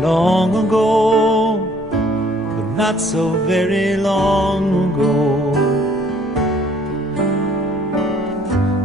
long ago, but not so very long ago.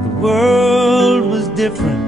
The world was different,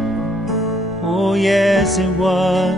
oh yes it was.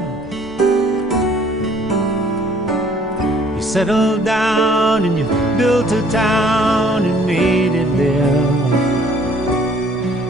You settled down and you built a town and made it live,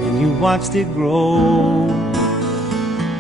and you watched it grow.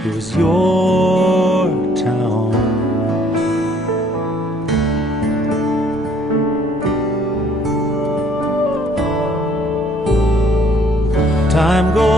It was your town.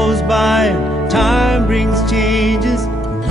Goes by, and time brings changes,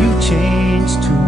you change too.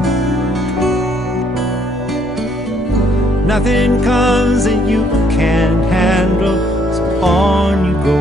Nothing comes that you can't handle, so on you go.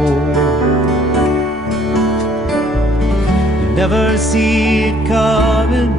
You never see it coming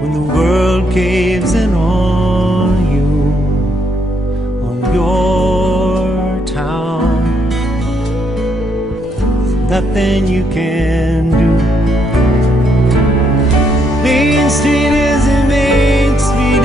when the world caves in on you, on your nothing you can do. Main Street isn't Main Street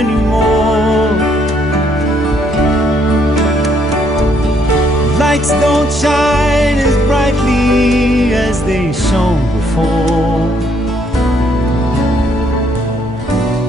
anymore. Lights don't shine as brightly as they shone before.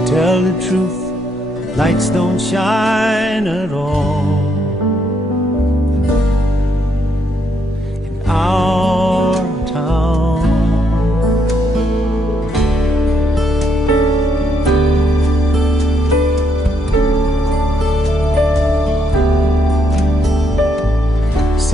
Tell the truth, lights don't shine at all.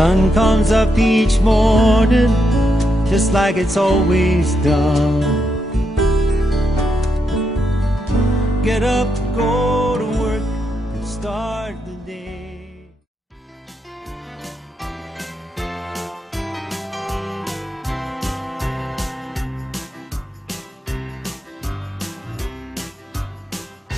Sun comes up each morning, just like it's always done. Get up, go to work, start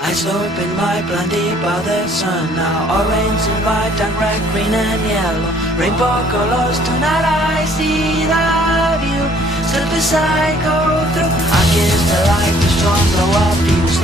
I slope in my blondie by the sun Now orange and white and red, green and yellow. Rainbow colors tonight I see that you Stood beside, go through. I kiss the light, the storm blow up views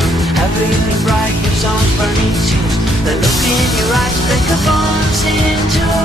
Everything bright, your songs burning tunes. The look in your eyes, break a bones into